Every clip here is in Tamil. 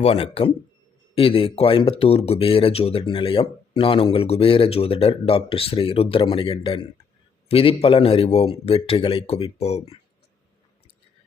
வணக்கம். இது கோயம்புத்தூர் குபேர ஜோதிட நிலையம். நான் உங்கள் குபேர ஜோதிடர் டாக்டர் ஸ்ரீ ருத்ரமணிகண்டன். விதிப்பலன் அறிவோம் வெற்றிகளை குவிப்போம்.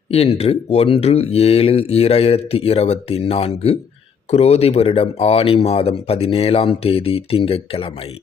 இன்று ஒன்று ஏழு இரண்டாயிரத்தி இருபத்தி நான்கு குரோதி வருடம் ஆனி மாதம் பதினேழாம் தேதி திங்கட்கிழமை.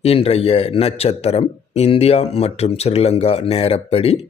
இன்றைய நட்சத்திரம் இந்தியா மற்றும் ஸ்ரீலங்கா நேரப்படி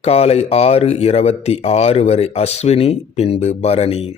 காலை ஆறு இருபத்தி ஆறு வரை அஸ்வினி பின்பு பரணி.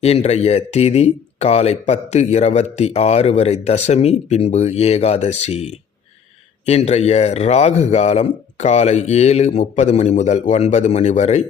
இன்றைய திதி காலை பத்து இருபத்தி ஆறு வரை தசமி பின்பு ஏகாதசி. இன்றைய ராகு காலம் காலை ஏழு முப்பது மணி முதல் ஒன்பது மணி வரை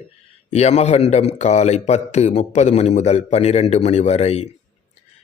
யமகண்டம் காலை பத்து முப்பது மணி முதல் பனிரெண்டு மணி வரை.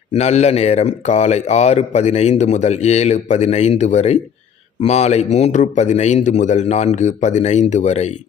நல்ல நேரம் காலை ஆறு பதினைந்து முதல் ஏழு பதினைந்து வரை மாலை மூன்று பதினைந்து முதல் நான்கு பதினைந்து வரை.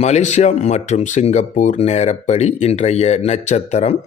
மலேசியா மற்றும் சிங்கப்பூர் நேரப்படி இன்றைய நட்சத்திரம்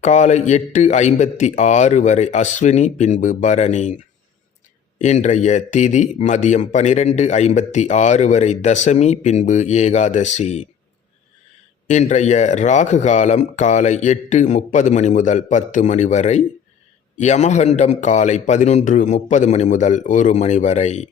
காலை எட்டு ஐம்பத்தி ஆறு வரை அஸ்வினி பின்பு பரணி. இன்றைய திதி மதியம் பனிரெண்டு ஐம்பத்தி ஆறு வரை தசமி பின்பு ஏகாதசி. இன்றைய ராகு காலம் காலை எட்டு முப்பது மணி முதல் பத்து மணி வரை யமகண்டம் காலை பதினொன்று முப்பது மணி முதல் ஒரு மணி வரை.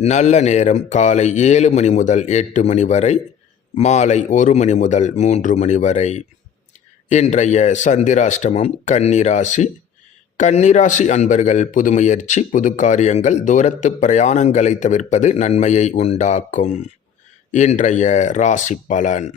நல்ல நேரம் காலை ஏழு மணி முதல் எட்டு மணி வரை மாலை ஒரு மணி முதல் மூன்று மணி வரை. இன்றைய சந்திராஷ்டமம் கன்னிராசி. கன்னிராசி அன்பர்கள் புதுமுயற்சி புது காரியங்கள் தூரத்து பிரயாணங்களை தவிர்ப்பது நன்மையை உண்டாக்கும். இன்றைய ராசி பலன்.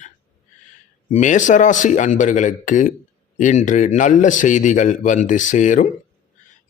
மேசராசி அன்பர்களுக்கு இன்று நல்ல செய்திகள் வந்து சேரும்.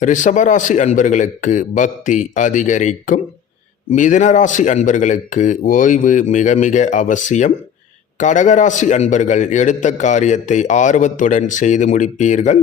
ரிஷபராசி அன்பர்களுக்கு பக்தி அதிகரிக்கும். மிதனராசி அன்பர்களுக்கு ஓய்வு மிக மிக அவசியம். கடகராசி அன்பர்கள் எடுத்த காரியத்தை ஆர்வத்துடன் செய்து முடிப்பீர்கள்.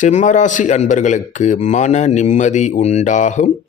சிம்மராசி அன்பர்களுக்கு மன நிம்மதி உண்டாகும்.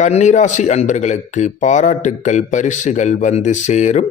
கன்னிராசி அன்பர்களுக்கு பாராட்டுக்கள் பரிசுகள் வந்து சேரும்.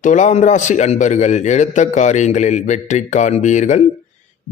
துலாம் ராசி அன்பர்கள் எடுத்த காரியங்களில் வெற்றி காண்பீர்கள்.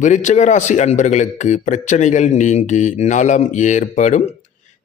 விருச்சகராசி அன்பர்களுக்கு பிரச்சனைகள் நீங்கி நலம் ஏற்படும்.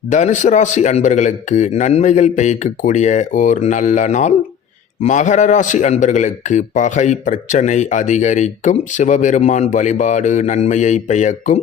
தனுசு ராசி அன்பர்களுக்கு நன்மைகள் பெய்க்கக்கூடிய ஓர் நல்ல நாள். மகர ராசி அன்பர்களுக்கு பகை பிரச்சனை அதிகரிக்கும். சிவபெருமான் வழிபாடு நன்மையை பெயக்கும்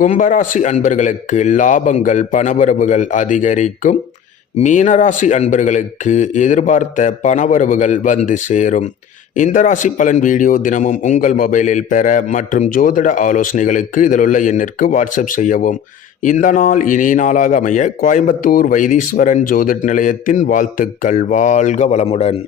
கும்பராசி அன்பர்களுக்கு லாபங்கள் பணவரவுகள் அதிகரிக்கும். மீனராசி அன்பர்களுக்கு எதிர்பார்த்த பணவரவுகள் வந்து சேரும். இந்த ராசி பலன் வீடியோ தினமும் உங்கள் மொபைலில் பெற மற்றும் ஜோதிட ஆலோசனைகளுக்கு இதில் உள்ள எண்ணிற்கு வாட்ஸ்அப் செய்யவும். இந்த நாள் இனி நாளாக அமைய கோயம்புத்தூர் வைத்தீஸ்வரன் ஜோதிட நிலையத்தின் வாழ்த்துக்கள். வாழ்க வளமுடன்.